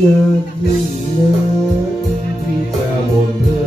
เลิกยิ่งนลิที่จะบ่นเธอ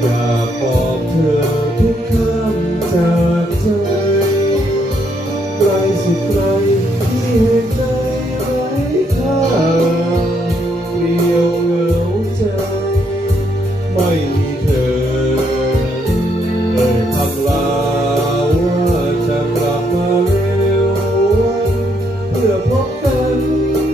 อยากบอกเธอทุกคำจากใจไกลสุดไกลที่เห็ใจไร้ค่าเปลี่ยวเหงาใจไม่มี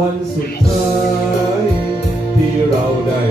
วันสุดท้ายที่เราได้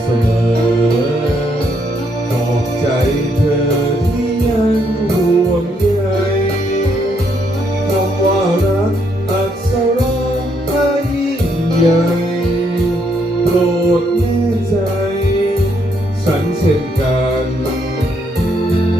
เสมอขอบใจเธอที่ยังห่วงใยคำว่ารักอักษรอันยใหญ่โปรดแนใจ ฉันเช่นกัน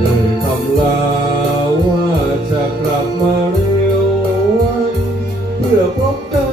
เอ่ยคำลาว่าจะกลับมาเร็วเพื่อพบกัน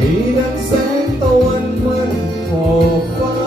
มีดังแสงตะวันมันขอบฟ้า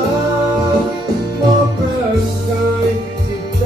มอบร่ากายจิตใจ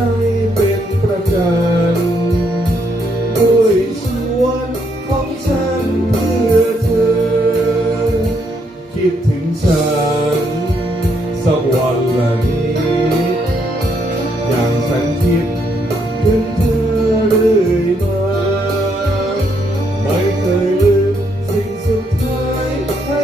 เป็นประกานด้วยชวนของฉันเพื่อเธอ คิดถึงฉัน สักวันละนี้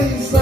praise